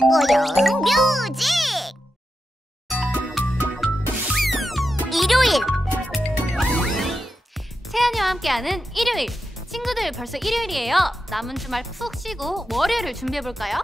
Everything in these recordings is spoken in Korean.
뽀용 뮤직! 일요일! 세연이와 함께하는 일요일. 친구들 벌써 일요일이에요. 남은 주말 푹 쉬고 월요일을 준비해볼까요?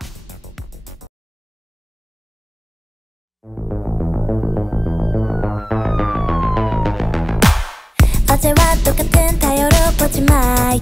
어제와 똑같은 타요로 보지 마요.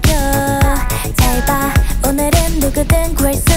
잘봐. 오늘은 누구든 구할 수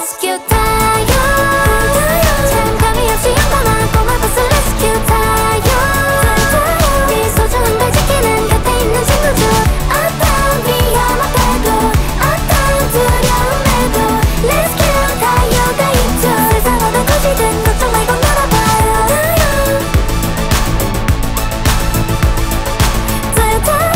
ask time.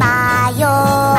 마요.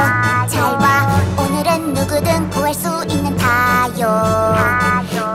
잘 봐. 오늘은 누구든 구할 수 있는 타요.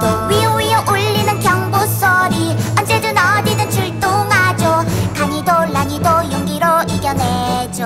또 위요 위요 울리는 경보 소리. 언제든 어디든 출동하죠. 간이도 라니도 용기로 이겨내죠.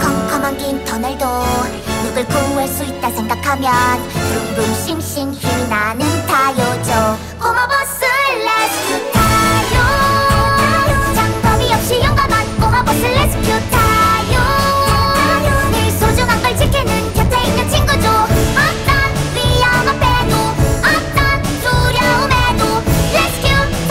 컴컴한 긴 터널도 누굴 구할 수 있다 생각하면 룸룸 싱싱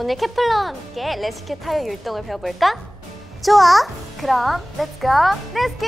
오늘 케플러와 함께 rescue 타요 율동을 배워볼까? 좋아! 그럼 Let's go rescue!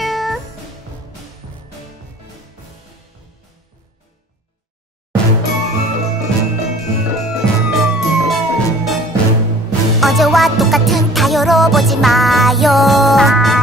어제와 똑같은 타요로 보지 마요,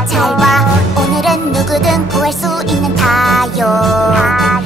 잘 봐 오늘은 누구든 구할 수 있는 타요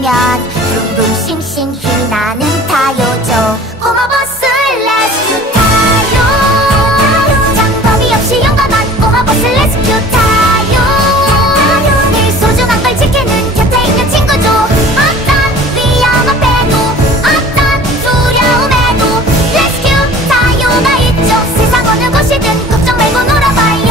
面数数星星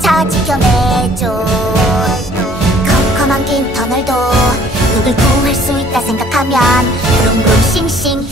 차차 지켜내줘. 컴컴한 긴 터널도 누굴 구할 수 있다 생각하면 부릉부릉 싱싱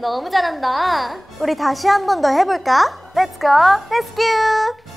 너무 잘한다. 우리 다시 한 번 더 해볼까? Let's go, rescue!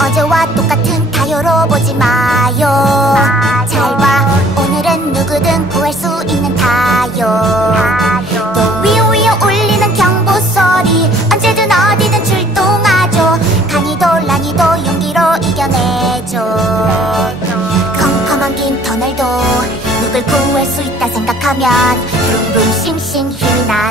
어제와 똑같은 타요로 보지 마요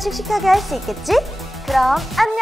씩씩하게 할 수 있겠지? 그럼 안녕!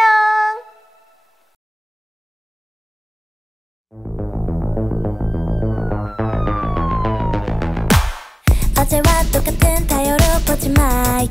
어제와 똑같은 타요로 보지 마요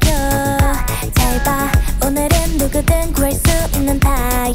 잘 봐 오늘은 누구든 구할 수 있는 타요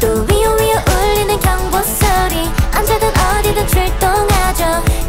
또 위요 위요 울리는 경보 소리 언제든 어디든 출동하죠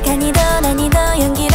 간이도 난이도 연기로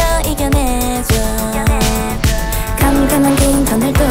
날도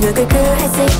누굴 그 할수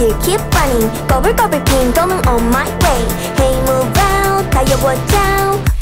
you keep running. Bubble bubble pin coming on my way. Hey move out, tie your watch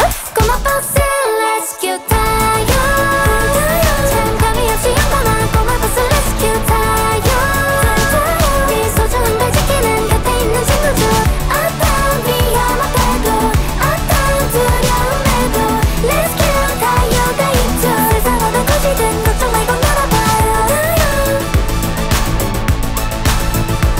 Oops, come up outside